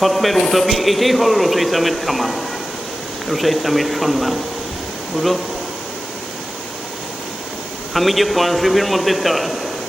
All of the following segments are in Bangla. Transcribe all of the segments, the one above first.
খতমে রুতবি এটাই হল রসুল ইসলামের কামাল রসুল ইসলামের সম্মান বুঝলো আমি যে কোরআন শরীফের মধ্যে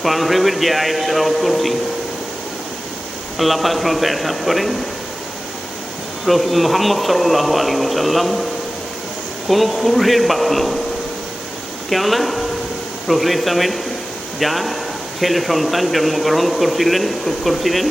কোরআন শরীফের যে আয়ের তেলাওয়াত করছি, আল্লাহ পাক এরশাদ করেন মোহাম্মদ সাল্লাহ আলী ওসাল্লাম কোনো পুরুষের বাপ নয় কেননা রসুল ইসলামের যা ছেলে সন্তান জন্মগ্রহণ করছিলেন করছিলেন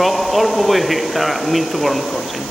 সব অল্প বয়সে তারা মৃত্যুবরণ করছেন।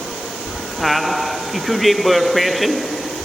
আর কিছু যে বয়স পেয়েছেন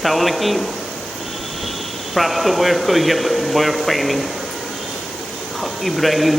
তাও নাকি প্রাপ্তবয়স্ক হিসেবে বয়স পায়নি। ইব্রাহিম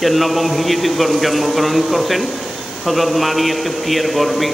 যে নবম হিজিতে জন্মগ্রহণ করছেন হজরত মারিয়া কেপ্তিয়ার গর্বে।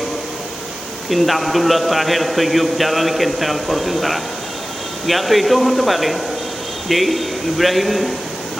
কিন্তু আবদুল্লাহ তাহের তৈয়ব যারা নাকি ইন্তেকাল করছেন তারা। ইয়া তো এটাও হতে পারে যে ইব্রাহিম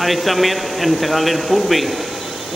আর ইসলামের এন্তেকালের পূর্বে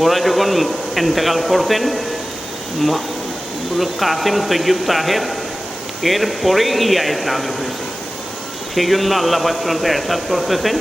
ওরা যখন এন্তেকাল করতেন। কাসিম তৈয়ব তাহের এর পরেই এই আয়াত নাজিল হয়েছে। সেই জন্য আল্লাহ পাকসন্ত এরশাদ করতেছেন।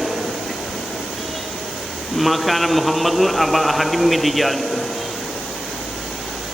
মা কানা মোহাম্মদ আবা হাদিম মেদিজাল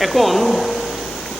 এখন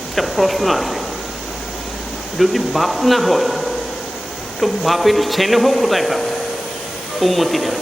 একটা প্রশ্ন আছে। যদি বাপ না হয়, তো বাপের স্নেহ কোথায় পাবে? উন্মতিরা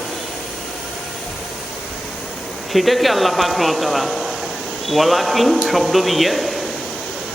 সেটাকে আল্লাহ পাক তারা ওয়ালাকিন শব্দ দিয়ে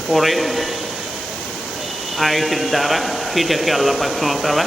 পরে আয়তের দ্বারা সেটাকে আল্লাহ পাক তারা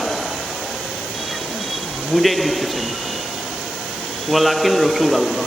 বুঝাই দিতেছেন। ওয়ালাকিন রসুল আল্লাহ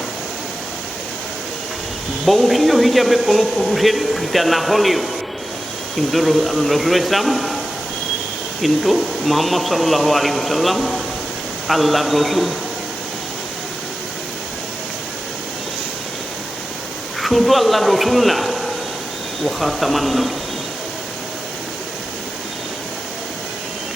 বংশীয় হিসাবে কোনো পুরুষের পিতা না হলেও কিন্তু রসুল ইসলাম কিন্তু মোহাম্মদ সাল্লাহ আলী সাল্লাম আল্লাহ রসুল শুধু আল্লাহ রসুল না ও খাতামান্ন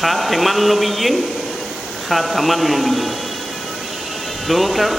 খা তেমান নবীন খা তামান নবীন দুটার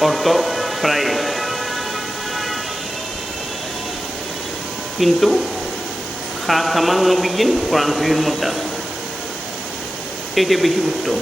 অর্থ প্রায়। কিন্তু খা তামান নবীন কোরআন শরীফের মধ্যে আছে। এটা বেশি উত্তম।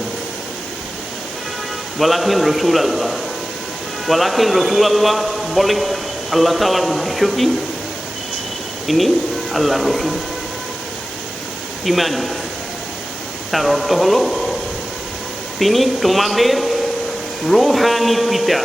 ওয়ালাকিন রসুল আল্লাহ। ওয়ালাকিন রসুল আল্লাহ বলে, আল্লাহ তালার উদ্দেশ্য কি? ইনি আল্লাহ রসুল। ইমানি। তার অর্থ হলো, তিনি তোমাদের রোহানি পিতা,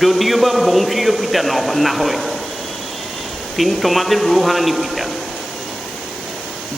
যদিও বা বংশীয় পিতা ন- হয়। তিনি তোমাদের রুহানি পিতা।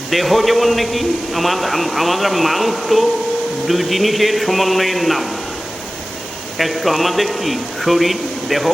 দেহ যেমন নাকি আমাদের আমাদের মানুষ তো দুই জিনিসের সমন্বয়ের নাম। একটা আমাদের কি? শরীর। দেহ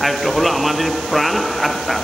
আর একটা হলো আমাদের প্রাণ, আত্মা।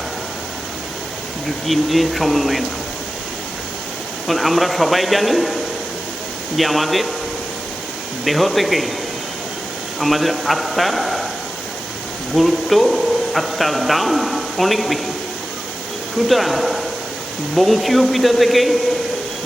দুই জিনিসের সমন্বয়ের নাম। এখন আমরা সবাই জানি যে আমাদের দেহ থেকে আমাদের আত্মার গুরুত্ব, আত্মার দাম অনেক বেশি। সুতরাং বংশীয় পিতা থেকে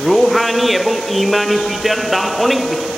রোহানি এবং ইমানি পিতার দাম অনেক বেশি।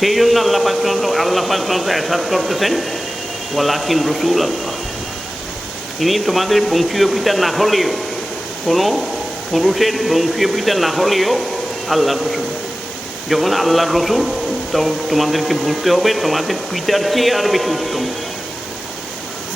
সেই জন্য আল্লাহ পাকচন্দ্র আল্লাহ পাকচন্দ্র এসাদ করতেছেন, ওয়ালাকিন রসুল আল্লাহ ইনি তোমাদের বংশীয় পিতা না হলেও, কোনো পুরুষের বংশীয় পিতা না হলেও আল্লাহ রসুল। যখন আল্লাহ রসুল তো তোমাদেরকে বুঝতে হবে, তোমাদের পিতার চেয়ে আর বেশি উত্তম।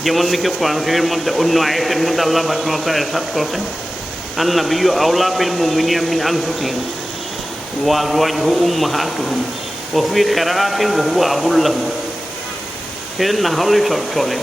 যেমন নাকি কোরআন শরীফের মধ্যে, অন্য আয়াতের মধ্যে আল্লাহ ভাকমতা এরশাদ করছেন আন নবিউ আউলা বিল মুমিনিয়া মিন আনফুসিহিম ওয়া আজওয়াজহু উম্মাহাতুহুম। ওয়া ফি কিরাআতিন ওয়া হুয়া আবুল না হলে সব চলে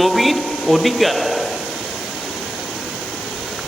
নবীর অধিকার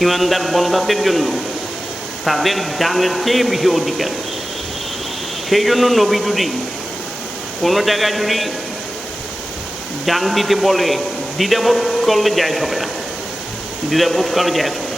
ইমানদার বন্ধাদের জন্য তাদের জানের চেয়ে বেশি অধিকার সেই জন্য নবী যদি কোনো জায়গায় যদি জান দিতে বলে, দ্বিধাবোধ করলে যায় হবে না। দ্বিধাবোধ করলে যায় হবে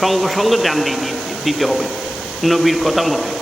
সঙ্গে সঙ্গে জান দিয়ে দিতে হবে। নবীর কথা মতে।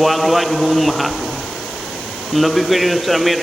ওয়াজ ওয়াজ হুম মাহাতু নবী করিম ইসলামের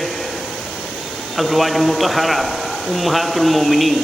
আজওয়াজ মোতাহারা উম্মাহাতুল মমিনিন।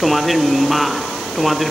তোমাদের মা, তোমাদের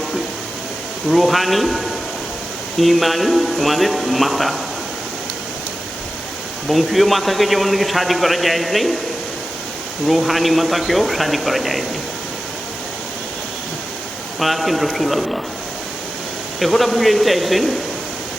রুহানি, ইমানি, তোমাদের মাতা। বংশীয় মাতাকে যেমন নাকি শাদি করা যায় নেই, রুহানি মাতাকেও শাদি করা যায় নেই। মালাকিন রসুল আল্লাহ। একথা বুঝাতে চাইছেন,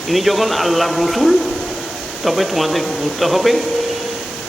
ইনি যখন আল্লাহ রসুল, তবে তোমাদেরকে বুঝতে হবে,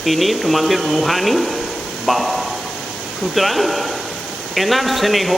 ইনি তোমাদের রুহানি বাপ। সুতরাং এনার স্নেহ,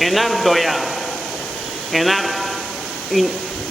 এনার দয়া, এনার ইন-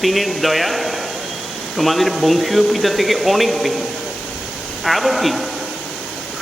তিনি দয়া তোমাদের বংশীয় পিতা থেকে অনেক বেশি। আরও কি?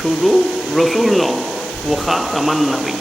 শুধু রসুল ন ওখা তামান নবী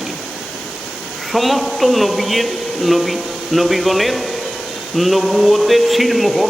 সমস্ত নবীর, নবী, নবীগণের নবুয়তের শিলমোহর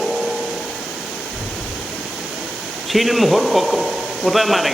শিলমোহর ক- কোথায় মারে?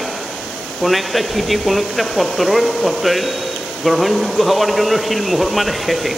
কোনো একটা চিঠি, কোনো একটা পত্রের পত্রের গ্রহণযোগ্য হওয়ার জন্য শিলমোহর মারে শেষে।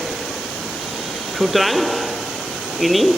সুতরাং ইনি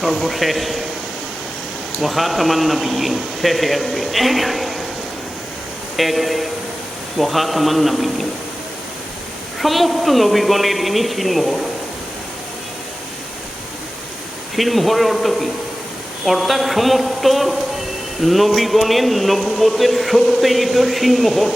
সর্বশেষ মহাতামান নবীন, শেষে আসবে। এক মহাতামান নবীন। সমস্ত নবীগণের ইনি শিলমোহর। শিলমোহরের অর্থ কী? অর্থাৎ সমস্ত নবীগণের নবুবতের সত্যজিত শিলমোহর।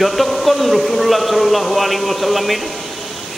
যতক্ষণ রসুল্লাহ সাল্লাহ আলী ওসাল্লামের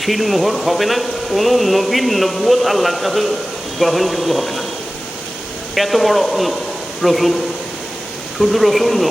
শিলমোহর হবে না, কোনো নবীর নবুয়ত আল্লাহর কাছে গ্রহণযোগ্য হবে না। এত বড় রসুল। শুধু রসুল ন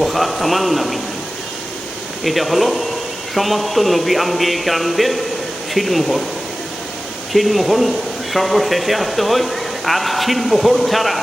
ওহা তামান নবী এটা হলো সমস্ত নবী আম্বিয়া গ্রামদের শিলমোহর শিলমোহর সর্বশেষে আসতে হয়। আর শিলমোহর ছাড়া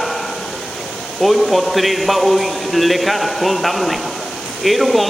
ওই পত্রের বা ওই লেখার কোনো দাম নেই। এরকম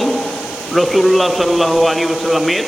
রসুল্লাহ সাল্লাহ আলী সাল্লামের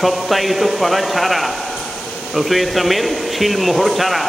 সত্যায়িত করা ছাড়া, রসুল ইসলামের শিলমোহর ছাড়া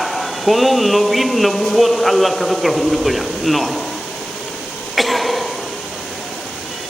কোনো নবীর নবুবত আল্লাহর কাছে গ্রহণযোগ্য নয়।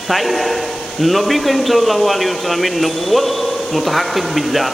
তাই নবী করিম সাল্লাহ আলী আসলামের নবুয়ত মোতাহাকিক বিদ্যা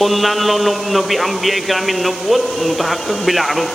অন্যান্য নব- আম্বিয়া গ্রামের নবুয়ত মোতাহাকিক বিল আরত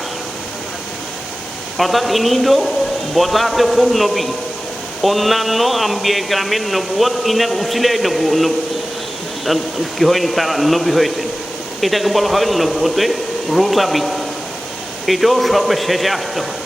অর্থাৎ ইনি তো বজাতে খুব নবী। অন্যান্য আম্বিয়া গ্রামের নবুয়ত ইনার উসিলায় নবু কি হয় তারা নবী হয়েছেন। এটাকে বলা হয় নবুয়তে রোজাবি এটাও সর্বশেষে আসতে হয়।